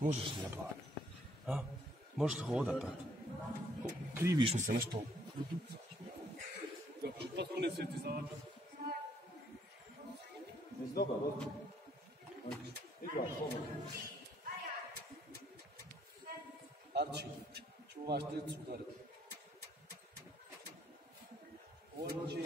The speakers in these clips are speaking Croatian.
Možeš li plan? A? Možeš li hodat? Kriviš mi se nešto. Potpuno? Igraš, slobodno. Arči, čuvaš gore. Ođe,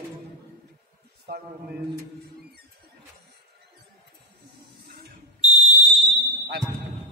stavimo blizu.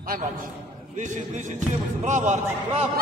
Ajmo Arči. Bliži, bliži, čujemo se. Bravo Arči, bravo.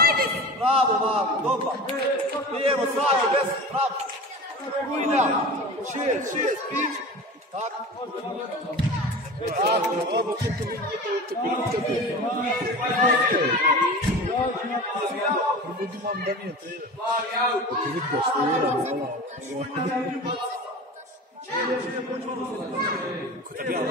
Bravo, mali, dobro. Pijemo sami, bez, bravo. Kujna, šest, šest, priči. Tako, tako, dobro. Budimam da nije trener. Ti vidi da što je jedan, Bravo Sima!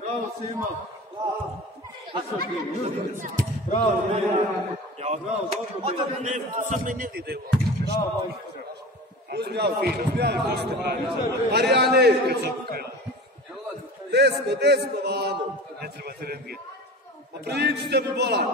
Bravo Sima! Bravo, Bravo, Bravo, dobro. Sad me ne vide. Bravo. Uzmi auto, uzmi auto. Marijane! Desko, desko, vamo. Ne trebate rentgen. Pa pričite mu bolan.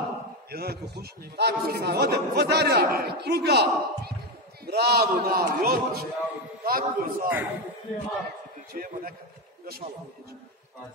Ja, kako pošli. Tako sad, ode, ode Arija, druga. Bravo, mali, odlično. Tako je sad. Čijemo neka, još malo priđe. Aj.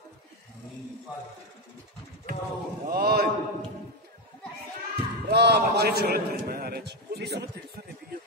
Bravo, Marko. reći, ja reći? Nisu vrtili, sad ne bio.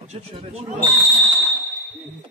Ja reći?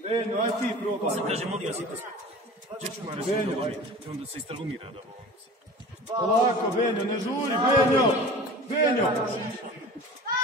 Benjo, aj ti probaj. Sam kaže, vas, idite. Gdje ću ma reći? Onda se istragumira da ovo. Polako, Benjo, ne žuri, Benjo! Benjo!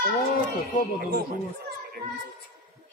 Polako, slobodno ne žuri. Iz, iz radnika. Znam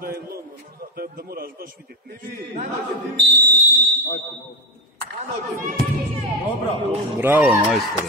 da je da, da moraš baš vidjeti. Ajde, Dobra. Bravo, majstore.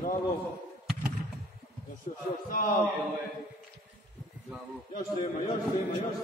Bravo. Još, još, još, sam. Još Sema, još Sema, još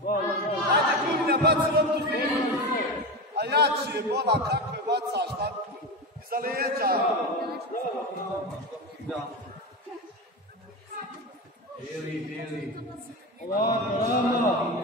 hvala. Ajde, Kugina, baci loptu. A jači je bola, kako je bacaš, tako. Iza leđa. Ovako, rama.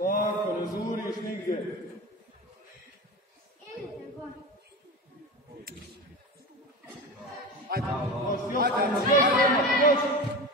Ovako, ne žuriš nigdje. Ajde, Još, još, ajde, još, još,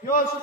još, još.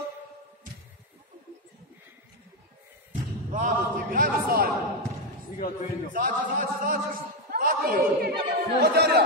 Bravo, ti, ajde zajedno. Igra Benjo. Zađi, zađi, zađi. Tako je. Odarja.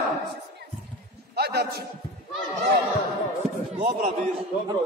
Ajde, Arči. Dobra, Mir. Dobro.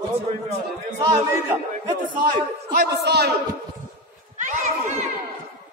Eto Saju. Ajmo Saju.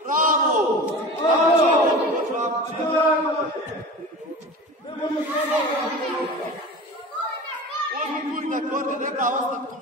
Bravo. Uzmi neka ostati tu.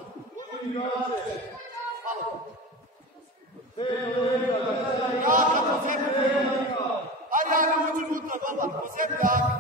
Lupa, Pak, saya.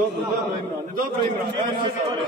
Dobro, dobro Imran, dobro Imran. Ajde, ajde.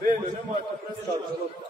Benjo, nemojte predstaviti lopta.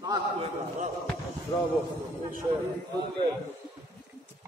Tako je, bravo. Bravo, više.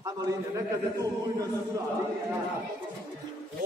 Ajmo linije, nekad je tu se pravi.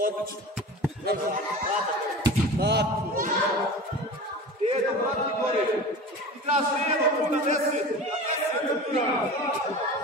Odlično. Tako. Tako. Lijevo, prati gore. Lijevo, tu na deset. Na deset, tu na.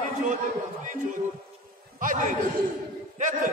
Priđu od njega, priđu od njega. Hajde, dete.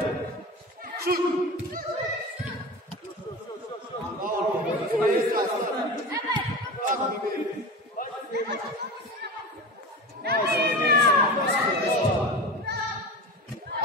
Šut. Dobro, staje igra, staje. Tako mi je.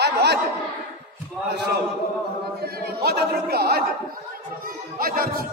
Ajde, ajde. Ajde, šao. Ajde, druga, ajde. Ajde, Arči.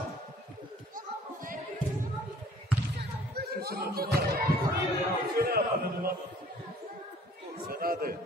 Senade.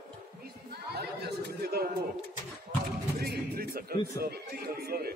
Ti dao gol. Tri, trica, kako se zove? Kako se zove?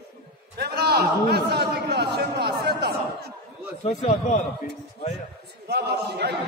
Emra, ne sad igraš, Emra, sedam. Šta si ja dva napisao? Bravo, Arči, ajde.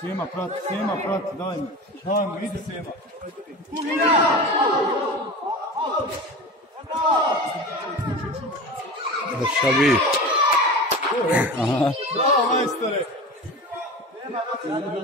Sema, prati, Sema, prati, daj mi. Daj mi, idi Sema. Kuhinja! Šabi. Bravo, majstore.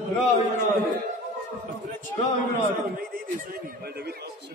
Bravo, Imrane. Bravo, Imrane. Ne ide, ide za njim, valjda može.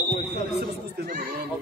Ovo je sad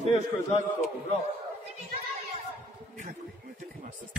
teško je ovo, bravo. Srce.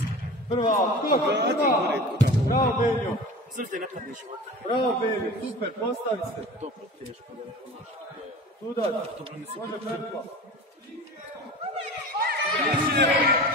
Prva, koga, prva. Bravo, Benjo. Srce ne padneš u Bravo, Benjo, super, postavi se. Dobro, teško da ne Sudac, može Perkla.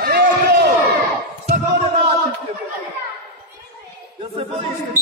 Evo! Šta ga ovdje radite? Jel se bojiš se,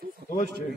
cuka. Doći će.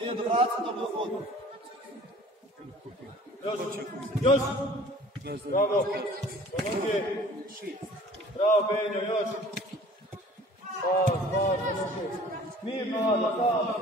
Nije do vraca, dobro vodu. Još, još. Bravo. Noge. Bravo, Benjo, još. Pas, pas, noge. Mirno, Ada, tamo.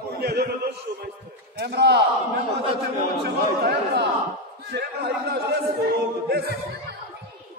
Kunja, dobro došao, majstor. Emra, nemoj da te vuče lopta, Emra. Emra, igraš deset ovdje, deset.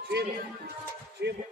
Čim? Čim?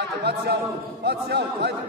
Ajde, baci auto, baci auto, ajde.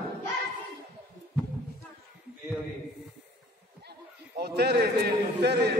Bijeli. O teren, o teren.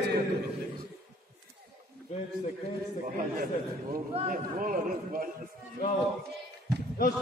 Kreni se, kreni se, kreni se. Ne, vola, se. Bravo. Još.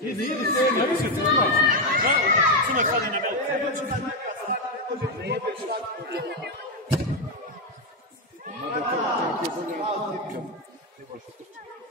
Idi, idi, Senja, više crna. Crna fali na velike.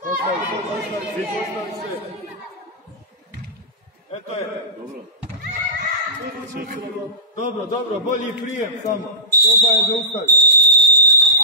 Postavi se, postavi se, postavi se. Eto je. Dobro, dobro, bolji prijem samo. Oba je zaustavi.